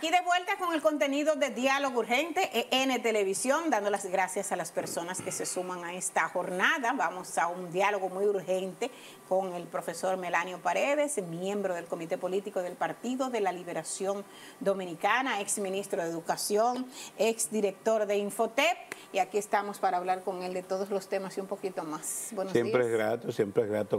Aquí de vuelta con el contenido de Diálogo Urgente en Televisión, dando las gracias a las personas que se suman a esta jornada. Vamos a un diálogo muy urgente con el profesor Melanio Paredes, miembro del Comité Político del Partido de la Liberación Dominicana, ex ministro de Educación, ex director de Infotep. Y aquí estamos para hablar con él de todos los temas y un poquito más. Buenos siempre es grato, siempre es grato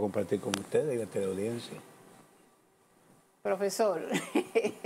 compartir con ustedes y la teleaudiencia. Profesor,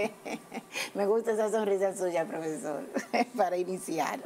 me gusta esa sonrisa suya, profesor, para iniciar.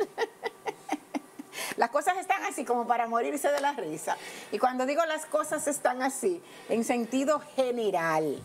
Las cosas están así como para morirse de la risa. Y cuando digo las cosas están así, en sentido general,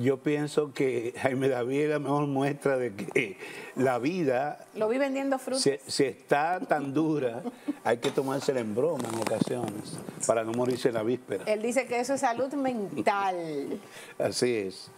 yo pienso que Jaime David es la mejor muestra de que la vida... Lo vi vendiendo frutas. Si, está tan dura, hay que tomársela en broma en ocasiones para no morirse en la víspera. Él dice que eso es salud mental. así es,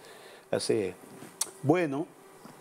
así es. Bueno,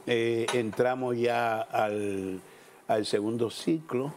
eh, entramos ya al, al segundo ciclo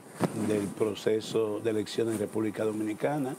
del proceso de elecciones en República Dominicana.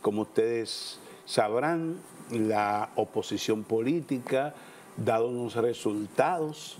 Como ustedes sabrán, la oposición política, dado unos resultados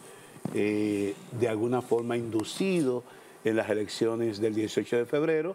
eh, de alguna forma inducido en las elecciones del 18 de febrero,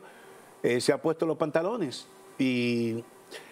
eh, se ha puesto los pantalones y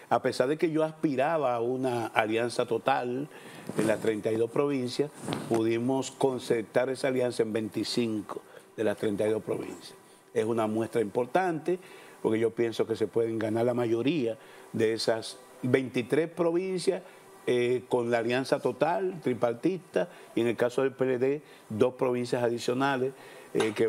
a pesar de que yo aspiraba a una alianza total en las 32 provincias, pudimos concertar esa alianza en 25 de las 32 provincias. Es una muestra importante porque yo pienso que se pueden ganar la mayoría de esas 23 provincias eh, con la alianza total, tripartita, y en el caso del PLD, dos provincias adicionales eh, que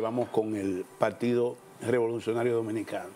vamos con el Partido Revolucionario Dominicano.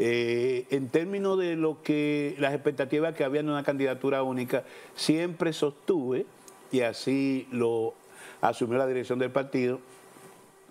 Eh, en términos de lo que las expectativas que había en una candidatura única, siempre sostuve, y así lo asumió la dirección del partido,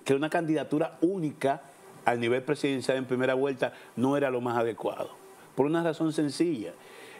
que una candidatura única al nivel presidencial en primera vuelta no era lo más adecuado. Por una razón sencilla,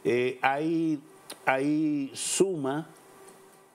eh, hay, hay sumas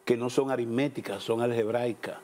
que no son aritméticas, son algebraicas.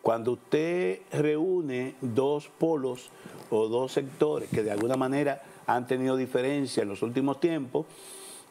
Cuando usted reúne dos polos o dos sectores que de alguna manera han tenido diferencia en los últimos tiempos,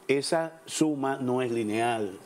esa suma no es lineal.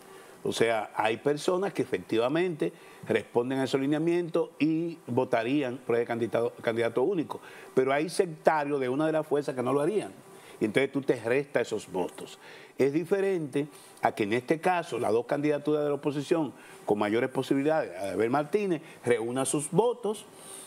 O sea, hay personas que efectivamente responden a ese lineamiento y votarían por el candidato, candidato único. Pero hay sectarios de una de las fuerzas que no lo harían y entonces tú te restas esos votos. Es diferente a que en este caso las dos candidaturas de la oposición con mayores posibilidades, Abel Martínez, reúna sus votos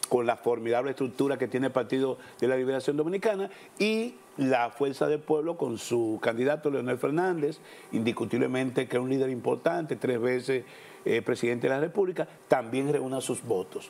con la formidable estructura que tiene el Partido de la Liberación Dominicana y la Fuerza del Pueblo con su candidato Leonel Fernández, indiscutiblemente que es un líder importante, tres veces eh, presidente de la República, también reúna sus votos.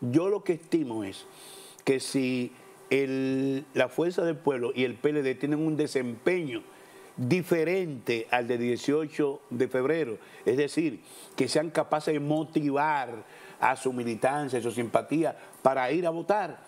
Yo lo que estimo es que si la Fuerza del Pueblo y el PLD tienen un desempeño diferente al de 18 de febrero, es decir, que sean capaces de motivar a su militancia, a su simpatía para ir a votar.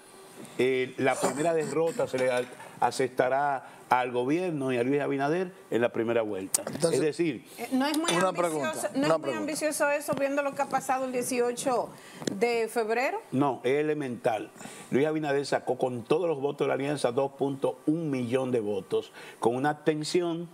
Eh, la primera derrota se le aceptará al gobierno y a Luis Abinader en la primera vuelta. es decir, eh, no es muy, ambicioso, ¿no es muy ambicioso eso viendo lo que ha pasado el 18 de febrero. No, es elemental. Luis Abinader sacó con todos los votos de la alianza 2.1 millón de votos, con una abstención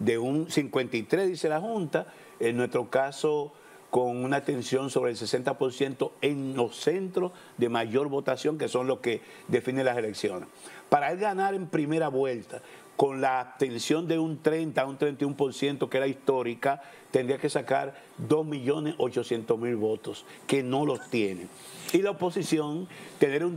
de un 53, dice la Junta, en nuestro caso con una atención sobre el 60% en los centros de mayor votación, que son los que definen las elecciones. Para él ganar en primera vuelta, con la abstención de un 30 a un 31% que era histórica, tendría que sacar 2.800.000 votos, que no los tiene. Y la oposición, tener un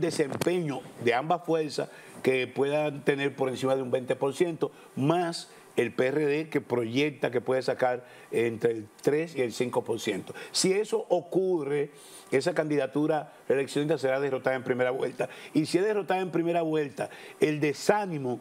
desempeño de ambas fuerzas que puedan tener por encima de un 20%, más el PRD que proyecta que puede sacar entre el 3 y el 5%. Si eso ocurre, esa candidatura eleccionista será derrotada en primera vuelta. Y si es derrotada en primera vuelta, el desánimo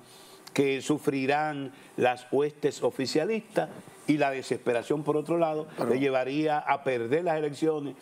que sufrirán las huestes oficialistas y la desesperación, por otro lado, le llevaría a perder las elecciones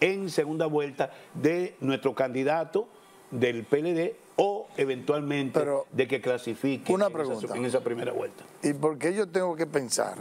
en segunda vuelta de nuestro candidato del PLD o eventualmente de que clasifique una en, esa, primera vuelta. ¿Y por qué yo tengo que pensar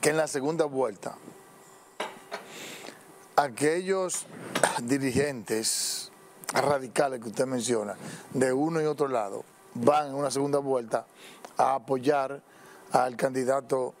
que en la segunda vuelta aquellos dirigentes radicales que usted menciona, de uno y otro lado, van en una segunda vuelta a apoyar al candidato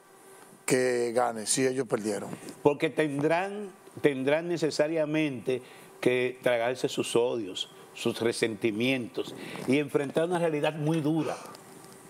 que gane, si ellos perdieron? Porque tendrán tendrán necesariamente que tragarse sus odios, sus resentimientos y enfrentar una realidad muy dura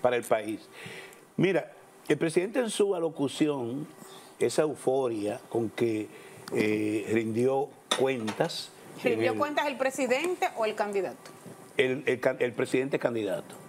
para el país. Mira, el presidente en su alocución, esa euforia con que eh, rindió cuentas. ¿Rindió cuentas el presidente o el candidato? El, el presidente candidato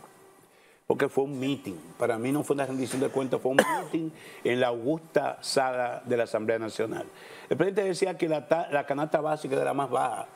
porque fue un meeting. Para mí no fue una rendición de cuentas, fue un meeting en la augusta sala de la Asamblea Nacional. El presidente decía que la, canasta básica era la más baja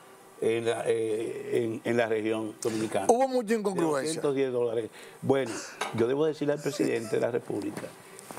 en la, eh, en, la región dominicana. Hubo mucha incongruencia. dólares. Bueno, yo debo decirle al presidente de la República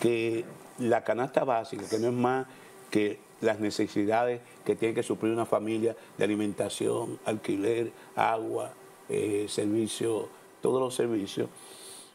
que la canasta básica, que no es más que las necesidades que tiene que suplir una familia de alimentación, alquiler, agua, eh, servicio, todos los servicios,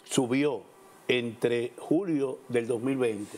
subió entre julio del 2020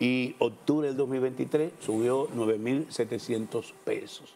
y octubre del 2023, subió 9.700 pesos.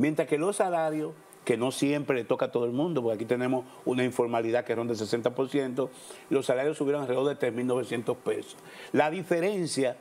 Mientras que los salarios, que no siempre le toca a todo el mundo, porque aquí tenemos una informalidad que ronda el 60%, los salarios subieron alrededor de 3.900 pesos. La diferencia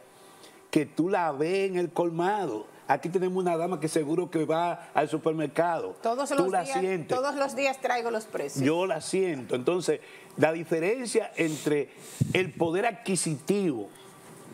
que tú la ves en el colmado, Aquí tenemos una dama que seguro que va al supermercado. Todos los, días, todos los días traigo los precios. Yo la siento. Entonces, la diferencia entre el poder adquisitivo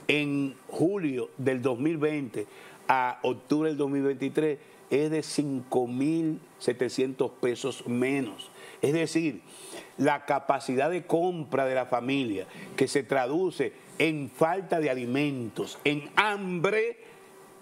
en julio del 2020 a octubre del 2023 es de 5.700 pesos menos. Es decir, la capacidad de compra de la familia que se traduce en falta de alimentos, en hambre,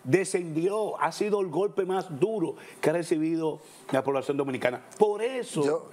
descendió, ha sido el golpe más duro que ha recibido la población dominicana. Por eso,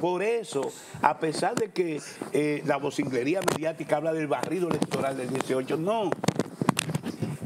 por eso, a pesar de que eh, la vocinglería mediática habla del barrido electoral del 18, no.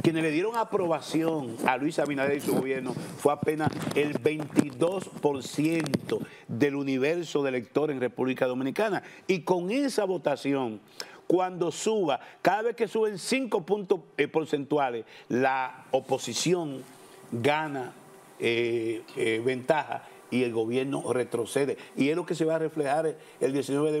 Quienes le dieron aprobación a Luis Abinader y su gobierno fue apenas el 22% del universo de electores en República Dominicana. Y con esa votación, cuando suba, cada vez que suben cinco puntos eh, porcentuales, la oposición gana eh, eh, ventaja y el gobierno retrocede. Y es lo que se va a reflejar el 19 de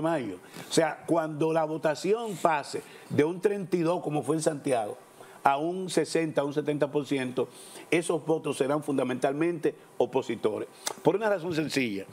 mayo. O sea, cuando la votación pase de un 32, como fue en Santiago, a un 60, a un 70%, esos votos serán fundamentalmente opositores. Por una razón sencilla.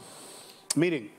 Miren,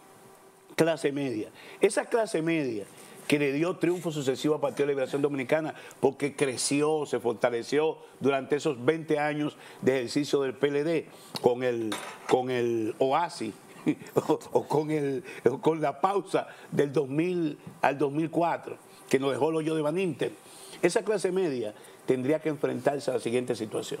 clase media. Esa clase media que le dio triunfo sucesivo al Partido de Liberación Dominicana porque creció, se fortaleció durante esos 20 años de ejercicio del PLD con el, con el OASI o, con, el, con la pausa del 2000 al 2004 que nos dejó el hoyo de Van Inter. Esa clase media tendría que enfrentarse a la siguiente situación.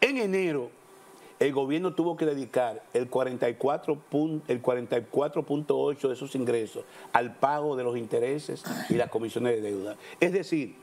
En enero el gobierno tuvo que dedicar el 44.8 de sus ingresos al pago de los intereses y las comisiones de deuda. Es decir,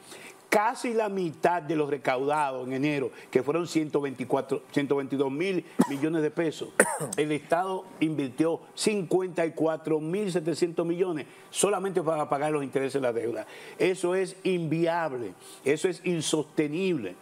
casi la mitad de los recaudados en enero, que fueron 124, 122 mil millones de pesos, el Estado invirtió 54 mil 700 millones solamente para pagar los intereses de la deuda. Eso es inviable, eso es insostenible.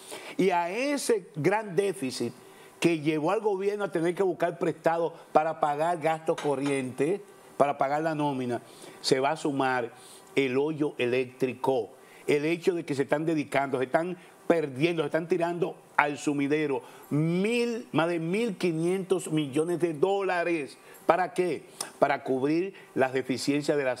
Y a ese gran déficit que llevó al gobierno a tener que buscar prestado para pagar gastos corrientes, para pagar la nómina, se va a sumar el hoyo eléctrico, el hecho de que se están dedicando, se están perdiendo, se están tirando al sumidero mil, más de 1.500 millones de dólares. ¿Para qué? Para cubrir las deficiencias de las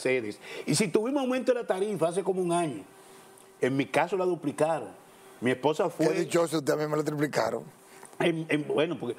sedes. Y si tuvimos aumento de la tarifa hace como un año, en mi caso la duplicaron. Mi esposa fue... Qué dichoso, usted también me la triplicaron bueno, porque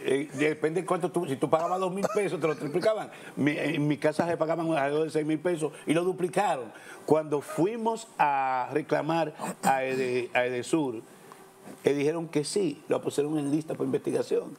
eh, depende de cuánto tú, si tú pagabas dos mil pesos, te lo triplicaban. en mi casa se pagaban alrededor de seis mil pesos y lo duplicaron. Cuando fuimos a reclamar a, Edesur, le dijeron que sí, lo pusieron en lista por investigación.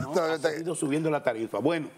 ¿no? Ha ido subiendo la tarifa. Bueno,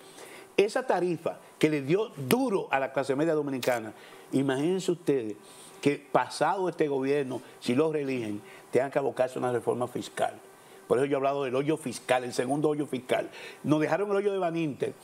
esa tarifa que le dio duro a la clase media dominicana, imagínense ustedes que pasado este gobierno, si lo reeligen, tengan que abocarse a una reforma fiscal por eso yo he hablado del hoyo fiscal, el segundo hoyo fiscal. Nos dejaron el hoyo de Van Inter,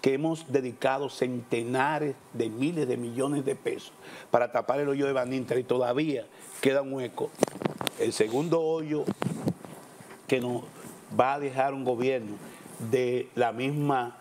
que hemos dedicado centenares de miles de millones de pesos para tapar el hoyo de Van Inter y todavía queda un hueco. El segundo hoyo que nos va a dejar un gobierno de la misma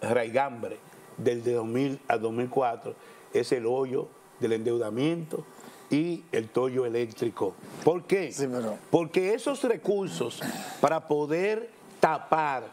raigambre del de 2000 al 2004 es el hoyo del endeudamiento, y el tollo eléctrico. ¿Por qué? Sí, pero- Porque esos recursos para poder tapar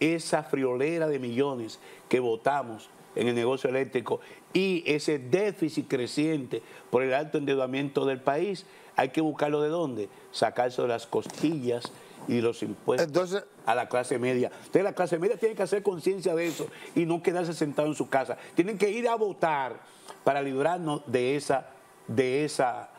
esa friolera de millones que votamos en el negocio eléctrico y ese déficit creciente por el alto endeudamiento del país, hay que buscarlo de dónde? Sacarse de las costillas y los impuestos Entonces- a la clase media. Entonces la clase media tiene que hacer conciencia de eso y no quedarse sentado en su casa. Tienen que ir a votar para librarnos de esa, de esa,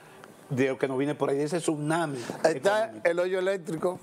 de lo que nos viene por ahí, de ese tsunami. Está económico. el hoyo eléctrico,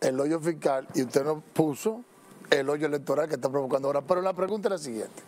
el hoyo fiscal, y usted nos puso el hoyo electoral que está provocando ahora. Pero la pregunta es la siguiente.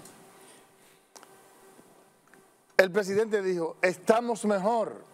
El presidente dijo, estamos mejor,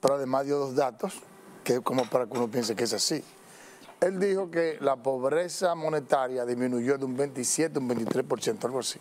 pero además dio dos datos, que como para que uno piense que es así. Él dijo que la pobreza monetaria disminuyó de un 27 a un 23%, algo así.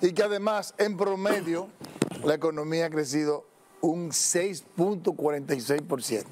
Y que además, en promedio, la economía ha crecido un 6.46%.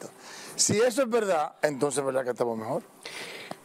Si eso es verdad, entonces es verdad que estamos mejor.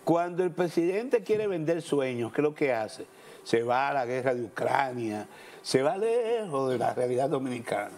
Cuando el presidente quiere vender sueños, ¿qué es lo que hace? Se va a la guerra de Ucrania, se va lejos de la realidad dominicana.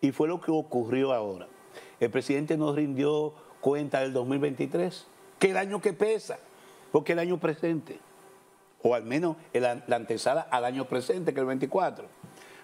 Y fue lo que ocurrió ahora. El presidente nos rindió cuenta del 2023, que el año que pesa, porque el año presente, o al menos la antesala al año presente, que es el 24.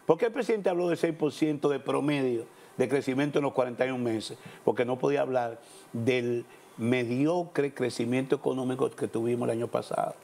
¿Por qué el presidente habló de 6% de promedio de crecimiento en los 41 meses? Porque no podía hablar del mediocre crecimiento económico que tuvimos el año pasado,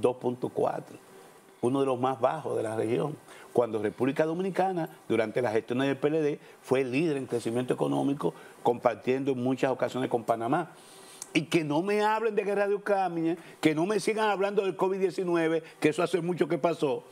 2.4, uno de los más bajos de la región. Cuando República Dominicana, durante las gestiones del PLD, fue líder en crecimiento económico, compartiendo en muchas ocasiones con Panamá y que no me hablen de guerra de Ucrania, que no me sigan hablando del COVID-19, que eso hace mucho que pasó,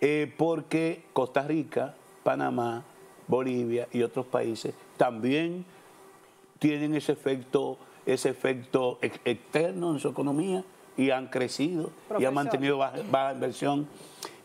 eh, porque Costa Rica, Panamá, Bolivia y otros países también tienen ese efecto, ese efecto ex- externo en su economía y han crecido y han mantenido baja, baja inversión.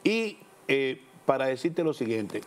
Y eh, para decirte lo siguiente,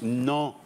no.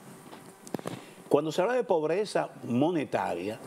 Cuando se habla de pobreza monetaria,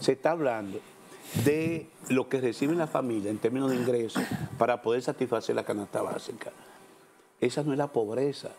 se está hablando de lo que reciben las familias en términos de ingresos para poder satisfacer la canasta básica. Esa no es la pobreza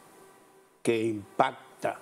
que impacta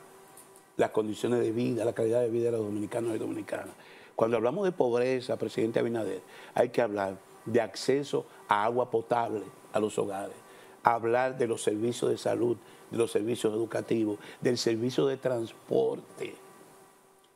las condiciones de vida, la calidad de vida de los dominicanos y dominicanas. Cuando hablamos de pobreza, presidente Abinader, hay que hablar de acceso a agua potable a los hogares, hablar de los servicios de salud, de los servicios educativos, del servicio de transporte,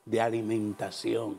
de alimentación.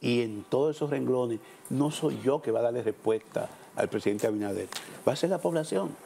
Y en todos esos renglones no soy yo que va a darle respuesta al presidente Abinader, va a ser la población.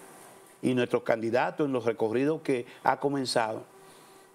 Y nuestro candidato en los recorridos que ha comenzado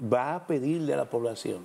va a pedirle a la población,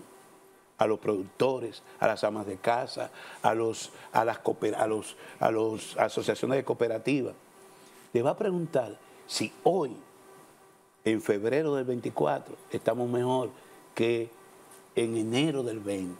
a los productores, a las amas de casa, a los a las a los a los asociaciones de cooperativas, le va a preguntar si hoy en febrero del 24 estamos mejor que en enero del 20,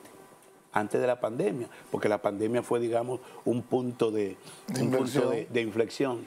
antes de la pandemia, porque la pandemia fue, digamos, un punto de, De un punto de- de inflexión.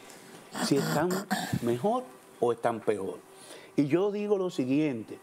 Si están mejor o están peor. Y yo digo lo siguiente,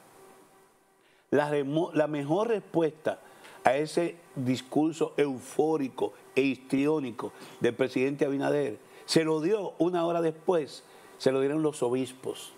la, remo- la mejor respuesta a ese discurso eufórico e histriónico del presidente Abinader se lo dio una hora después, se lo dieron los obispos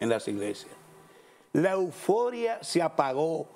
en las iglesias. La euforia se apagó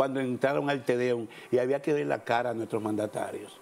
cuando entraron al Tedeum y había que ver la cara a nuestros mandatarios.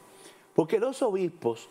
Porque los obispos,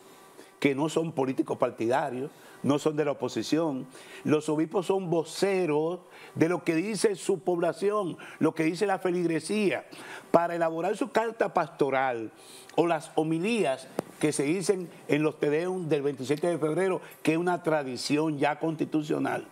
que no son políticos partidarios, no son de la oposición, los obispos son voceros de lo que dice su población, lo que dice la feligresía, para elaborar su carta pastoral o las homilías que se dicen en los Tedeum del 27 de febrero, que es una tradición ya constitucional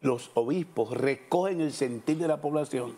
los obispos recogen el sentir de la población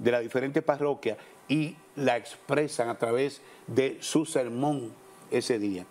de las diferentes parroquias y la expresan a través de su sermón ese día.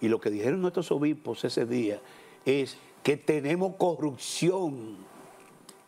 Y lo que dijeron nuestros obispos ese día es que tenemos corrupción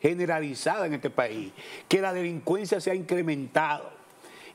generalizada en este país, que la delincuencia se ha incrementado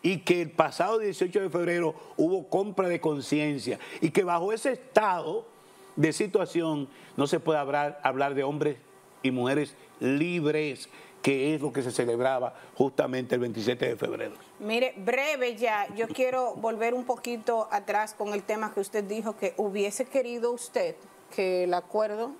y que el pasado 18 de febrero hubo compra de conciencia y que bajo ese estado de situación no se puede hablar, hablar de hombres y mujeres libres, que es lo que se celebraba justamente el 27 de febrero. Mire, breve ya, yo quiero volver un poquito atrás con el tema que usted dijo que hubiese querido usted que el acuerdo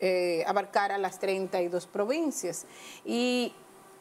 eh, abarcara las 32 provincias. Y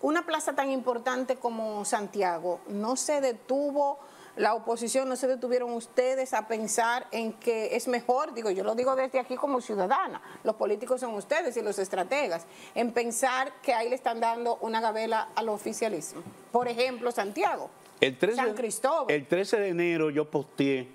una plaza tan importante como Santiago no se detuvo la oposición, no se detuvieron ustedes a pensar en que es mejor, digo, yo lo digo desde aquí como ciudadana, los políticos son ustedes y los estrategas, en pensar que ahí le están dando una gabela al oficialismo. Por ejemplo, Santiago, el 13, San Cristóbal. El 13 de enero yo posteé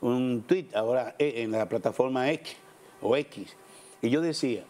un tweet ahora eh, en la plataforma X o X y yo decía,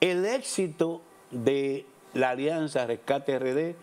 el éxito de la alianza Rescate RD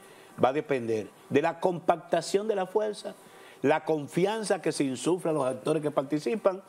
va a depender de la compactación de la fuerza, la confianza que se insufla a los actores que participan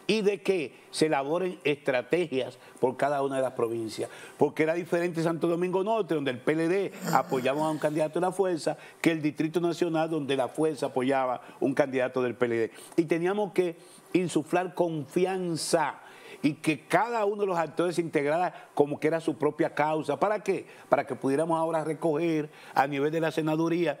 y de que se elaboren estrategias por cada una de las provincias. Porque era diferente Santo Domingo Norte, donde el PLD apoyaba a un candidato de la fuerza, que el Distrito Nacional, donde la fuerza apoyaba un candidato del PLD. Y teníamos que insuflar confianza y que cada uno de los actores se integrara como que era su propia causa. ¿Para qué? Para que pudiéramos ahora recoger a nivel de la senaduría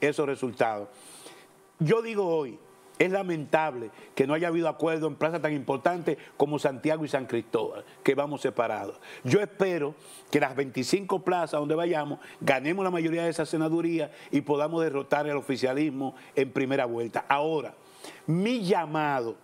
esos resultados. Yo digo hoy, es lamentable que no haya habido acuerdo en plazas tan importantes como Santiago y San Cristóbal, que vamos separados. Yo espero que las 25 plazas donde vayamos ganemos la mayoría de esa senaduría y podamos derrotar el oficialismo en primera vuelta. Ahora, mi llamado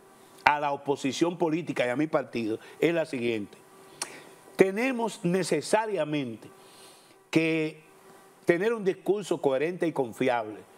a la oposición política y a mi partido es la siguiente. Tenemos necesariamente que tener un discurso coherente y confiable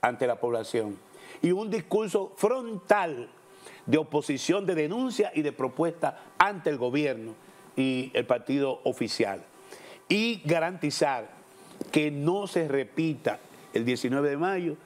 ante la población y un discurso frontal de oposición, de denuncia y de propuesta ante el gobierno y el partido oficial. Y garantizar que no se repita el 19 de mayo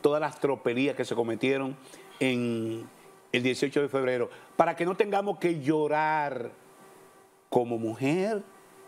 todas las tropelías que se cometieron en el 18 de febrero, para que no tengamos que llorar como mujer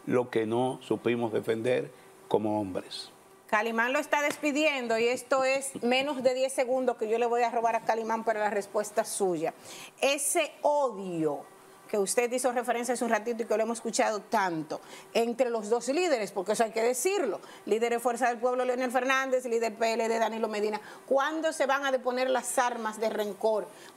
lo que no supimos defender como hombres. Calimán lo está despidiendo y esto es menos de 10 segundos que yo le voy a robar a Calimán para la respuesta suya. Ese odio que usted hizo referencia hace un ratito y que lo hemos escuchado tanto, entre los dos líderes, porque eso hay que decirlo, líder de Fuerza del Pueblo Leonel Fernández, líder PLD Danilo Medina, ¿cuándo se van a deponer las armas de rencor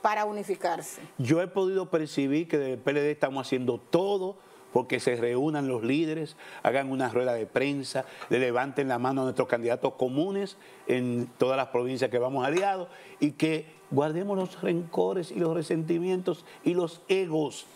para unificarse? Yo he podido percibir que del PLD estamos haciendo todo porque se reúnan los líderes, hagan una rueda de prensa, le levanten la mano a nuestros candidatos comunes en todas las provincias que vamos aliados y que guardemos los rencores y los resentimientos y los egos.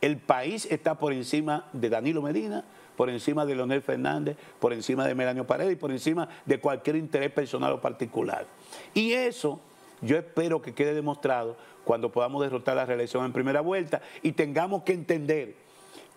El país está por encima de Danilo Medina, por encima de Leonel Fernández, por encima de Melanio Paredes y por encima de cualquier interés personal o particular. Y eso yo espero que quede demostrado cuando podamos derrotar la reelección en primera vuelta y tengamos que entender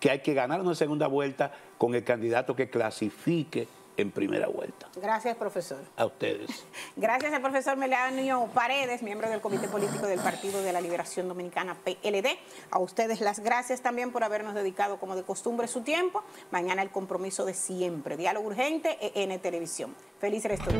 que hay que ganar una segunda vuelta con el candidato que clasifique en primera vuelta. Gracias, profesor. A ustedes. Gracias al profesor Melanio Paredes, miembro del Comité Político del Partido de la Liberación Dominicana, PLD. A ustedes las gracias también por habernos dedicado, como de costumbre, su tiempo. Mañana el compromiso de siempre. Diálogo Urgente, EN Televisión. Feliz resto